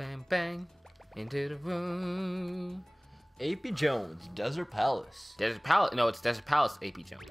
Bang, bang, into the room. AP Jones, Desert Palace. Desert Palace? No, it's Desert Palace, AP Jones.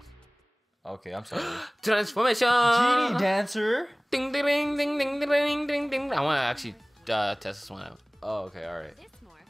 Okay, I'm sorry. Transformation! Genie Dancer! Ding, ding, ding, ding, ding, ding, ding, ding. I want to actually uh, test this one out. Oh, okay, alright.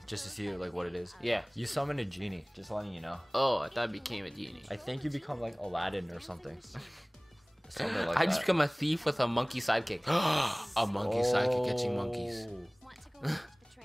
Just to see like what it is. Yeah. You summon a genie. Just letting you know. Oh, I thought I became a genie. I think you become like Aladdin or something. something like I that. just become a thief with a monkey sidekick. a monkey oh. sidekick catching monkeys. Oh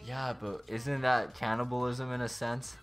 yeah, but isn't that cannibalism in a sense?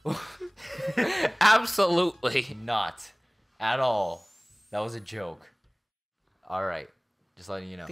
Absolutely not, at all. That was a joke. All right, just letting you know.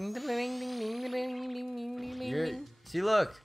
You're, see, look,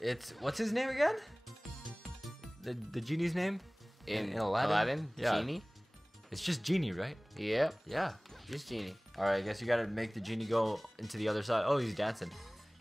it's what's his name again? The the genie's name in, in, Aladdin. Aladdin, yeah. genie. It's just genie, right? Yep. Yeah. Just genie. All right, I guess you gotta make the genie go into the other side. Oh, he's dancing.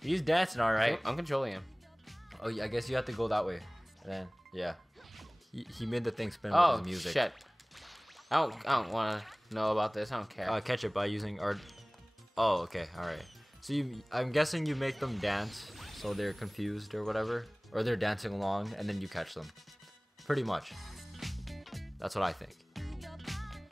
He's dancing, all right. I'm controlling him. Oh, yeah, I guess you have to go that way. And then, yeah. He, he made the thing spin Oh with his music. shit. I don't. I don't want to know about this. I don't care. Uh, catch it by using our. Oh, okay, all right. So you, I'm guessing you make them dance, so they're confused or whatever, or they're dancing along, and then you catch them. Pretty much. That's what I think.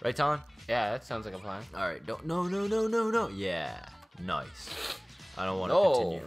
Right, Talon? yeah, that sounds like a plan. All right. Don't. No, no, no, no, no. Yeah. Nice. I don't want to No. continue.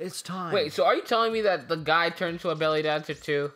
It's time. Wait. So are you telling me that the guy turned into a belly dancer too?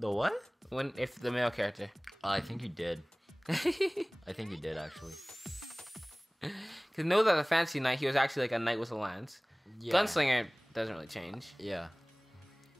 The what? When if the male character? I think you did. I think you did actually. Cause know that the fancy knight, he was actually like a knight with a lance. Yeah. Gunslinger doesn't really change. Yeah.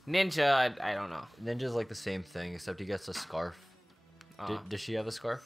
Ninja, I, I don't know. Ninja's like the same thing, except he gets a scarf. D- Uh, does she have a scarf?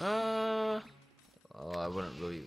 uh, Oh, I wouldn't really.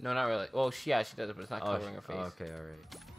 no, not really. Well, she, yeah, she does it, but it's not Oh, covering her face. okay, all right.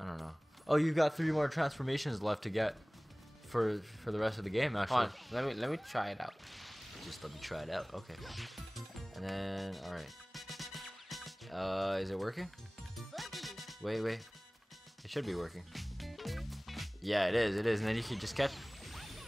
I don't know. Oh, you've got three more transformations left to get for for the rest of the game. Actually, Hold on, let me let me try it out. just let me try it out. Okay. And then, all right. Uh, is it working? Wait, wait. It should be working. Yeah, it is. It is. And then you can just catch.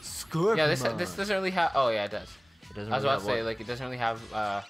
Scorpion. Yeah, this this doesn't really have. Oh yeah, it does. It doesn't I was really about to say what- like it doesn't really have uh,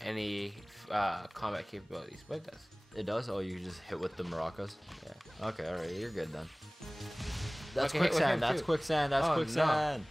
any uh, combat capabilities, but it does. It does. Oh, you just hit with the maracas. Yeah. Okay, all right, you're good then. That's Okay, quicksand. That's too. quicksand. That's Oh, no. quicksand.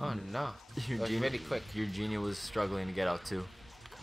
Oh mm. no, Your it genie, really quick. Your genie was struggling to get out too.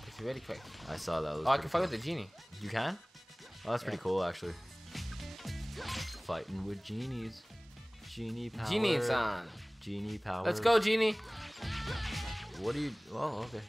It's really quick. I saw that. It was Oh, I can fight cool. with the genie. You can? Oh, that's pretty cool actually. Fighting with genies. Genie power. Genie's on. Genie power. Let's go, genie. What do you? Oh, okay.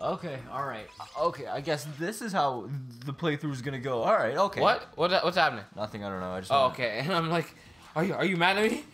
Okay, all right. Okay, I guess this is how the playthrough is gonna go. All right, okay. What? What? What's happening? Nothing. I don't know. I just. Oh, wanna- okay. And I'm like, are you are you mad at me?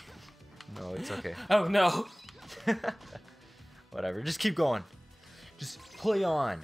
No, it's okay. Oh no. Whatever. Just keep going. Just play on.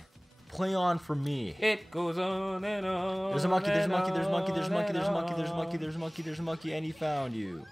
Play on for me. It goes on and on. There's a monkey, there's a monkey, there's a monkey, there's a monkey, on there's a monkey, there's a monkey, there's a monkey, there's a monkey, and he found you.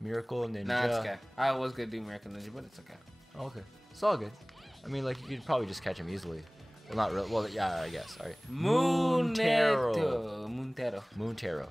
Miracle Ninja. Nah, it's okay. I was gonna do American Ninja, but it's okay. Okay. It's all good. I mean, like, you could probably just catch him easily. Well, not really. Well, yeah, I guess. All right. Moontero. Moontero. Moon Tarot.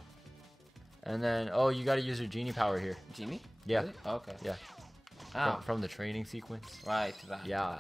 And then, oh, you gotta use your genie power here. Genie? Yeah. Really? Okay. Yeah. Ah, From, from the training sequence. right, right. Yeah. right.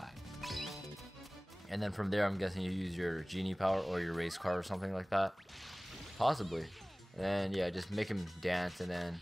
And then from there, I'm guessing you use your genie power or your race car or something like that. Possibly. And yeah, just make him dance, and then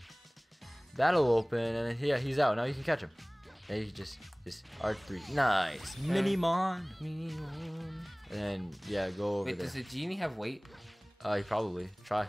that'll open, and then yeah, he's out. Now you can catch him. And you just just R3. Nice. Minimon. And then yeah, go over Wait, there. does the genie have weight? Uh, you probably try.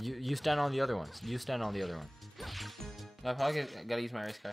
You you stand on the other ones. You stand on the other one. No, I probably gotta, gotta use my race car.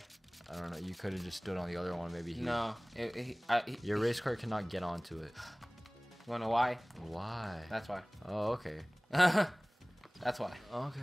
I don't know. You could have just stood on the other one. Maybe. He, No, it, it, I, he, Your race car cannot get onto it. you wanna know why? Why? That's why. Oh, okay. That's why. Okay.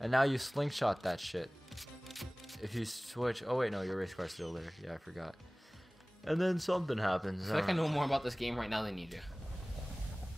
And now you slingshot that shit. If you switch, oh wait, no, your race car's still there. Yeah, I forgot. And then something happens. I feel like I uh, know more about this game right now than you do.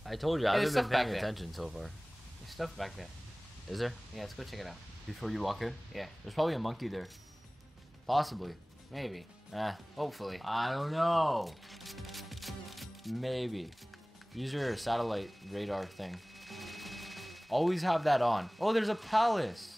I told you, I haven't been paying attention so far. There's stuff back there. Is there? Yeah, let's go check it out. Before you walk in? Yeah, There's probably a monkey there. Possibly. maybe. Eh. Hopefully. I don't know. Maybe. Use your satellite radar thing. Always have that on. Oh, there's a palace.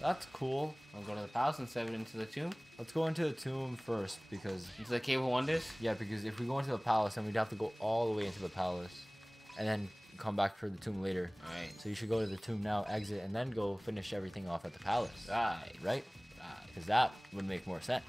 That's cool. I'll go to the palace instead of into the tomb. Let's go into the tomb first because Into the Cave of Wonders. Yeah, because if we go into the palace, then we'd have to go all the way into the palace, and then come back for the tomb later. Alright. So you should go to the tomb now, exit, and then go finish everything off at the palace. Right. Right? Right. Because that would make more sense.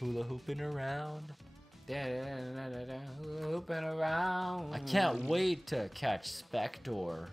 Hula hooping around. da da da da, Hooping around. I can't wait to catch Spector.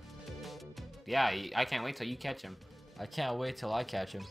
Yeah, I can't wait till you catch him. I can't wait till I catch him.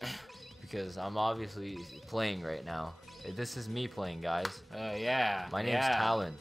because I'm obviously playing right now. This is me playing, guys. Oh yeah. My name's yeah. Talon,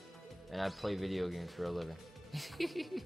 and I play video games for a living.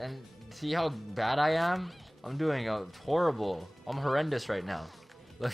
And see how bad I am? I'm doing a horrible. I'm horrendous right now. Look.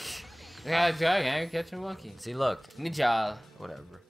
yeah, I can catch a monkey. See, look. Ninja. Whatever.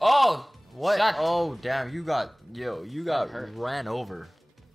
Oh. What? Oh, damn! You got yo. You got ran over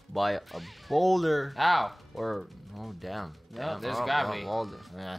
by a boulder Ow. or oh damn. No, Damn, there's oh, gravity. oh, boulder. Yeah.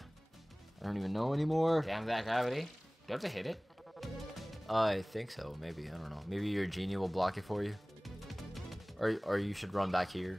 I don't even know anymore. Damn that gravity. Do you have to hit it? I think so. Maybe I don't know. Maybe your genie will block it for you. Or or you should run back here.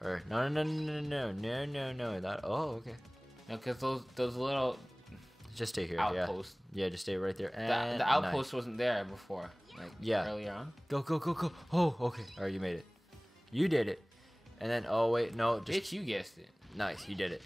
Or no no no no no no no no that. Oh okay. No, because those those little Just stay here. outposts. Yeah. Yeah. Just stay right there. And the nice. outpost wasn't there before. Like Yeah. earlier on. Go go go go. Oh okay. All right, you made it. You did it. And then oh wait no just Bitch, you guessed it. Nice, you did it.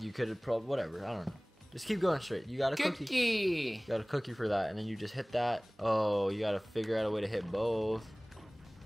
You could have probably whatever. I don't know. Just keep going straight. You got a cookie. Cookie. You got a cookie for that, and then you just hit that. Oh, you gotta figure out a way to hit both.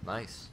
Nice.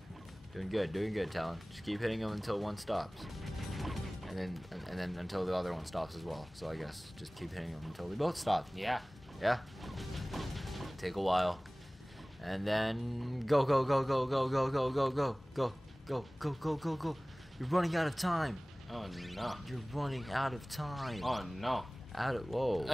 Doing good. Doing good, Talon. Just keep hitting them until one stops. And then and, and then until the other one stops as well. So I guess just keep hitting them until they both stop. Yeah. Yeah. Take a while. And then go go go go go go go go go go go go go go go. You're running out of time. Oh no. You're running out of time. Oh no. Out of whoa.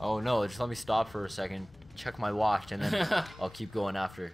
oh no, just let me stop for a second, check my watch, and then I'll keep going after.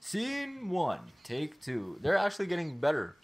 Scene one, take two. They're actually getting better.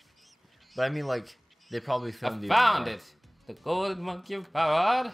But I mean like they probably filmed even found it. The gold monkey powered.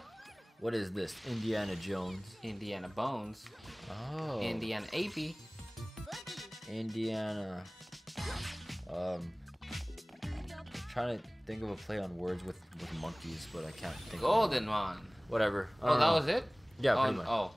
What is this? Indiana Jones. Indiana Bones. Oh. Indiana AP. Indiana. Um trying to think of a play on words with, with monkeys, but I can't think of Golden one. Whatever. Oh, that know. was it? Yeah, oh, pretty much. Oh.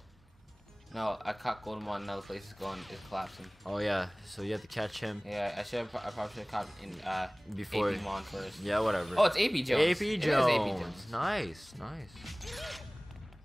No, I caught Golden one. Now the place is going is collapsing. Oh yeah, so you have to catch him Yeah, I should. I probably should have caught in uh before. AP Mon first. Yeah, whatever. Oh, it's AP Jones. AP It is Jones. AP Jones. Nice, nice.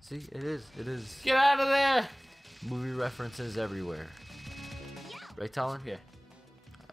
See, it is, it is. Get out of there. Movie references everywhere. Right, Talon? Yeah.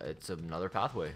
It's another pathway.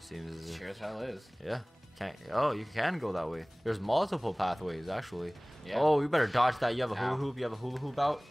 Seems as Sure as hell is. yeah. Can't. Oh, you can go that way. There's multiple pathways actually. Yeah. Oh, you better dodge that. You have a hula hoop. You have a hula hoop out.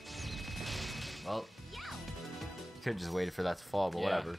Well, You could have just waited for that to fall, but Yeah. whatever.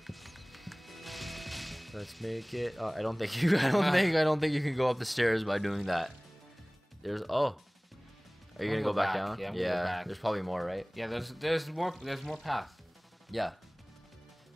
Let's make it. Uh, I don't think you. I don't think. I don't think you can go up the stairs by doing that. There's. Oh. Are you I'm gonna gonna go go back, back. down? Yeah, go back. There's probably more, right? yeah. There's there's more there's more paths. Yeah.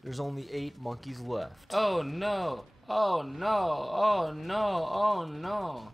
There's only eight monkeys left. Oh no. Oh no. Oh no. Oh no.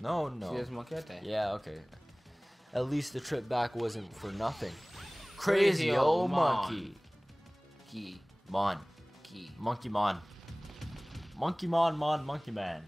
No, See, no. there's monkete. Yeah, okay. At least the trip back wasn't for nothing. Crazy Crazy old old mon. monkey. Key. Mon. Key. Monkey Mon. Monkey Mon Mon Monkey Man.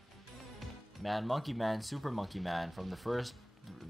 Man Monkey Man Super Monkey Man from the first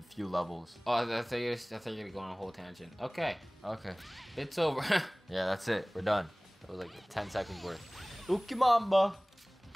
few levels. Oh, I thought you were, I thought you were going on a whole tangent. Okay, Okay. it's over. Yeah, that's it. We're done. That was like 10 seconds worth. Ukimamba.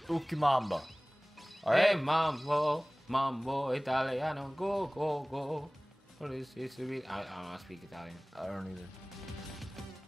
Ukimamba. Hey, Alright? Hey Mambo, mambo italiano, go, go, go. What is it to be? I, I don't know speak Italian. I don't either.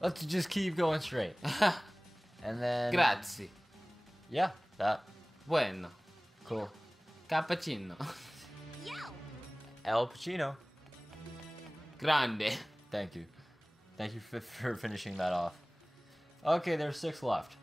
Let's just keep going straight. And then. Grazie. Yeah, that. Bueno. Cool. Cappuccino. El Pacino. Grande. Thank you. Thank you for, for finishing that off. Okay, there's six left.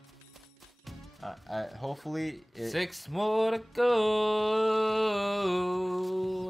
Uh, uh, hopefully, it, Six more to go,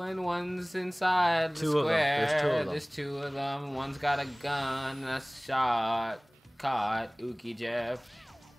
and one's inside the Two of them. square. There's two of them. There's two of them. One's got a gun and a shot. Caught Uki Jeff.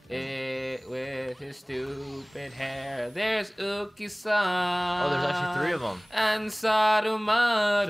It with his stupid hair. There's Uki-san. Oh, there's actually three of them. And Sarumaru.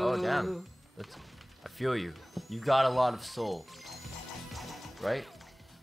Oh, damn. That's, I feel you. You got a lot of soul. Right?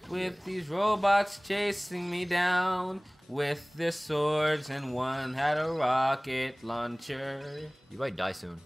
With these robots chasing me down with their swords, and one had a rocket launcher. You might die soon.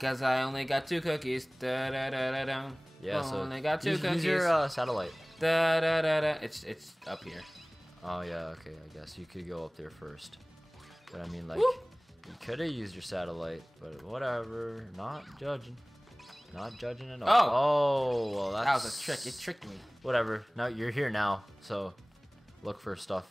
Cause I only got two cookies. Da da da da da. Yeah, so Only got two use, use cookies. your uh, satellite. Da, da, da, da. It's it's up here. Oh yeah, okay. I guess you could go up there first. But I mean, like, Woo! you could have used your satellite, but whatever. Not judging. Not judging at all. Oh! Oh, well, That was a trick. It tricked me. Whatever. Now you're here now, so look for stuff.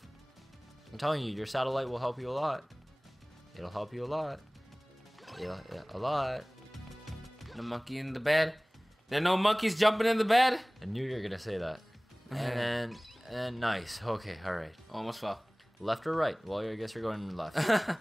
I'm telling you, your satellite will help you a lot. It'll help you a lot. Yeah, yeah, a lot. The monkey in the bed. There no monkeys jumping in the bed. I knew you were gonna say that. And then, and nice. Okay, all right. Almost fell. Left or right? Well, I guess you're going left.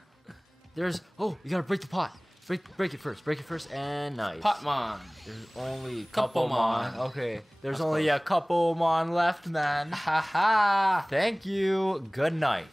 There's. Oh, you gotta break the pot. Break, break it first. Break it first, and nice. Potmon. There's only Couple couple mon. mon. Okay. There's That's only close. a couple mon left, man. Ha ha. Thank you. Good night.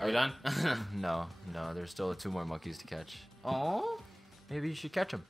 Are we done? No, no. There's still two more monkeys to catch. oh, Maybe you should catch them.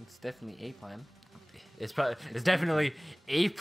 it's definitely ape plan. It's probably. It's definitely ape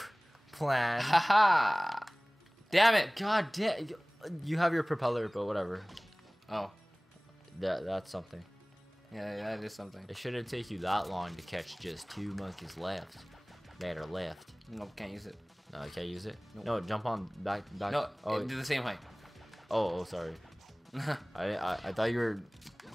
plan. Ha ha. Damn it. God damn. You have your propeller, but whatever. Oh, That that's something. yeah, that is something. It shouldn't take you that long to catch just two monkeys left. That are left. Nope, can't use it. No, you can't use it. Nope. No, jump on back back. No, Oh, do the same height. oh, oh, sorry. I, I I thought you were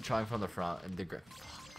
trying from the front. and The gr-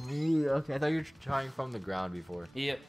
Okay, I thought you were trying from the ground before. yep.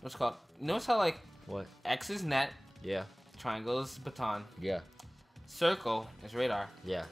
What's called? Notice how like What? X is net, Yeah. triangle is baton, Yeah. circle is radar, Yeah.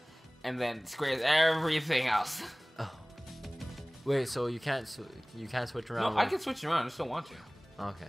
And then squares everything else. Oh. Wait, so you can't sw- you can't switch around? No, I can switch around. I just don't want to. Okay.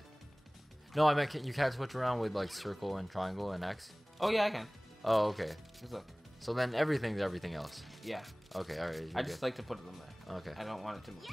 No, I meant you can't switch around with like circle and triangle and X. Oh yeah, I can. Oh, okay. Just look. So then everything's everything else. Yeah, Okay, all right. I just good. like to put them there. Okay. I don't want it to move.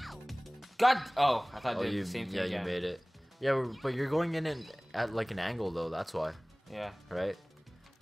God. Oh, I thought I Oh, did you the same thing yeah, again. you made it. Yeah, but you're going in and at like an angle though. That's why, Yeah. right?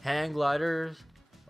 Hang gliders.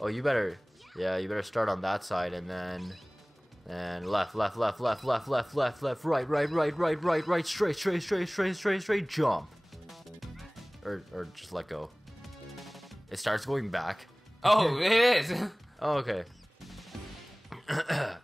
Oh, you better. Yeah, you better start on that side and then, and left, left, left, left, left, left, left, left, right, right, right, right, right, right, straight, straight, straight, straight, straight, straight, jump. Or or just let go. It starts going back. Oh, it is. Oh, okay.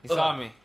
he saw me.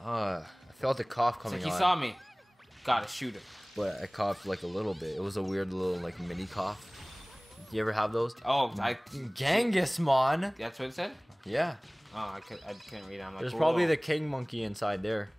Uh, I felt the cough It's coming like he on, saw me. Gotta shoot him. but I coughed like a little bit. It was a weird little like mini cough. You ever have those? Oh, I. Genghis-mon. That's what it said. Yeah. Oh, I could. I couldn't read. it. I'm like. There's probably the king monkey inside there.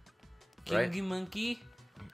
right? Kingy monkey.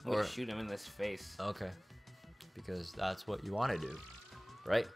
I'm Or- shoot him in this face. Okay. Because that's what you want to do, right?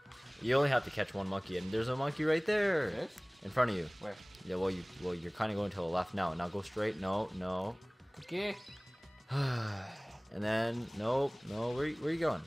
You only have to catch one monkey, and there's a monkey right there Yes? in front of you. Where? Yeah. Well, you well you're kind of going to the left now. Now go straight. No, no. Okay. and then nope, no. Where where you going?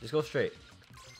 Just go straight.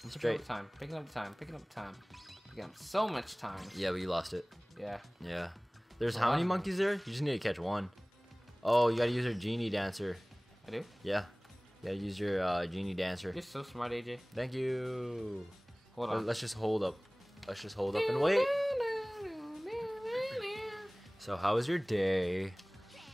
Picking Straight. up time. Picking up time. Picking up time. Picking up so much time. Yeah, but you lost it. Yeah. Yeah. There's how many monkeys there? You just need to catch one. Oh, you gotta use your genie dancer. I do. Yeah. You gotta use your uh, genie dancer. You're so smart, AJ. Thank you. Hold on. Let's just hold up. Let's just hold up and wait. So how was your day?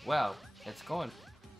Well, it's going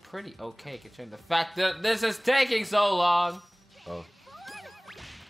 pretty okay considering the fact that this is taking so long. Oh.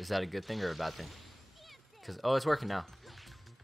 Is that a good thing or a bad thing? Cause oh, it's working now.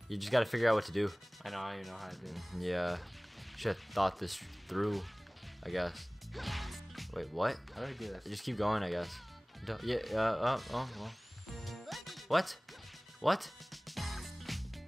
You just gotta figure out what to do. I know. I don't even know how to do it. Yeah. Should have thought this through. I guess. Wait, what? How do I do this? Just keep going, I guess. Don't, yeah. Uh, oh. Oh. What? What?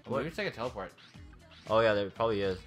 Oh, maybe it's like a teleport. Oh yeah, there probably is.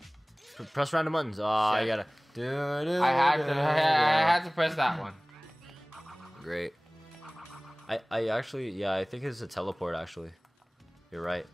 P- Press random buttons. Oh, I gotta. Do, do, I had to. I had to press that one. Great. I I actually yeah I think it's a teleport actually. You're right.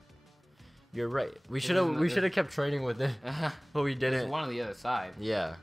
You're right. We should have we should have kept training with it, but we didn't. one on the other side. Yeah.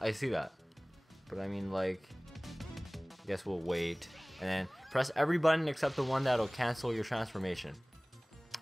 I see that. But I mean like I guess we'll wait and then press every button except the one that'll cancel your transformation.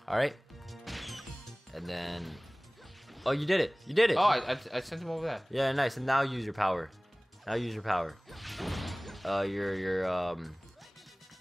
All right? And then Oh, you did it. You did it. Oh, I, I, I sent him over there. Yeah, nice. And now use your power. Now use your power. Uh, your your um,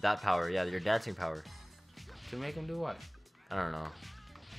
that power. Yeah, your dancing power. To make him do what? I don't know.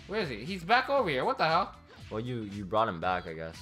Where is he? He's back over here. What the hell? Well, you you brought him back, I guess.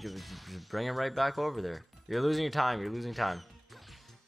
You just just bring him right back over there. You're losing your time. You're losing time.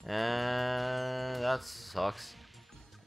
And that sucks.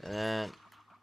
And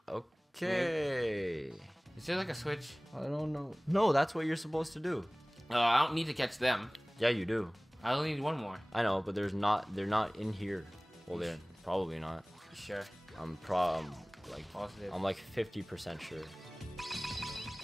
okay. Is there like a switch? I don't know. No, that's what you're supposed to do. Oh, I don't need to catch them. Yeah, you do. I only need one more. I know, but there's not. They're not in here. Well, they're probably not. Sure. I'm pro. I'm like Positive. I'm like 50% sure.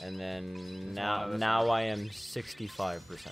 And then now now I am 65%.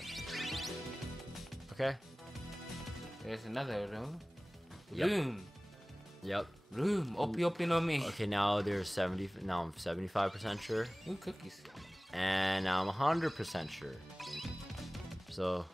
Okay. There's another room. Yep. Room. Yep. Room. Open, open on me. Okay, now there's 70. Now I'm 75% sure, Ooh, cookies. and now I'm 100% sure. So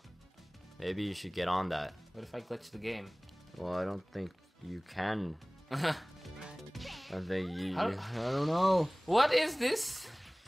maybe you should get on that. What if I glitch the game? Well, I don't think you can. what I think you. How- I don't know. What is this?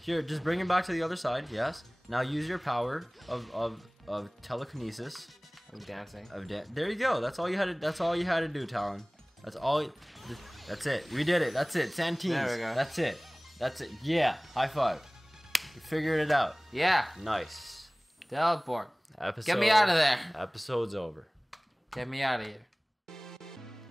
Here, just bring him back to the other side. Yes. Now use your power of of of telekinesis. I'm dancing. Of da- there you go. That's all you had to. That's all you had to do, Talon. That's all. y- That's it. We did it. That's it. Santines. There we go. That's it. That's it. Yeah. High five. You figured it out. Yeah. Nice. Teleport. Episode. Get me out of there. Episode's over. Get me out of here.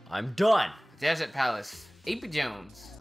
I'm done. Desert Palace. Apey Jones.